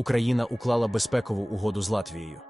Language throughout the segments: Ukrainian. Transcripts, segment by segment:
Україна уклала безпекову угоду з Латвією.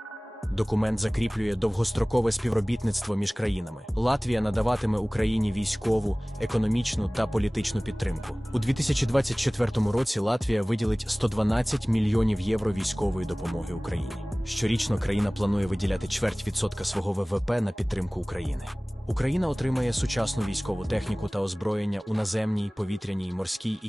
Документ закріплює довгострокове співробітництво між країнами. Латвія надаватиме Україні військову, економічну та політичну підтримку. У 2024 році Латвія виділить 112 мільйонів євро військової допомоги Україні. Щорічно країна планує виділяти чверть відсотка свого ВВП на підтримку України. Україна отримає сучасну військову техніку та озброєння у наземній, повітряній, морській і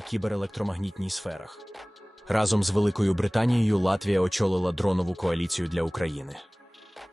кіберелектромагнітній сферах. Разом з Великою Британією Латвія очолила дронову коаліцію для України.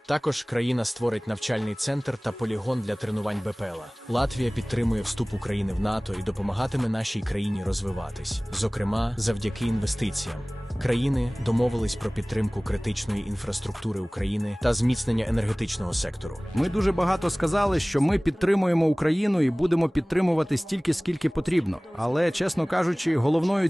Також країна створить навчальний центр та полігон для тренувань БПЛА. Латвія підтримує вступ України в НАТО і допомагатиме нашій країні розвиватись, зокрема завдяки інвестиціям. Країни домовились про підтримку критичної інфраструктури України та зміцнення енергетичного сектору. Ми дуже багато сказали, що ми підтримуємо Україну і будемо підтримувати стільки, скільки потрібно. Але, чесно кажучи, головною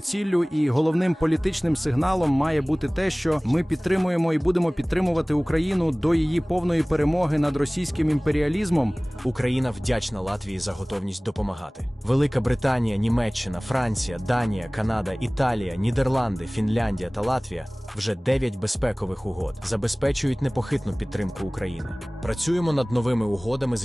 ціллю і головним політичним сигналом має бути те, що ми підтримуємо і будемо підтримувати Україну до її повної перемоги над російським імперіалізмом. Україна вдячна Латвії за готовність допомагати. Велика Британія, Німеччина, Франція, Данія, Канада, Італія, Нідерланди, Фінляндія та Латвія вже 9 безпекових угод забезпечують непохитну підтримку України. Працюємо над новими угодами з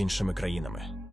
іншими країнами.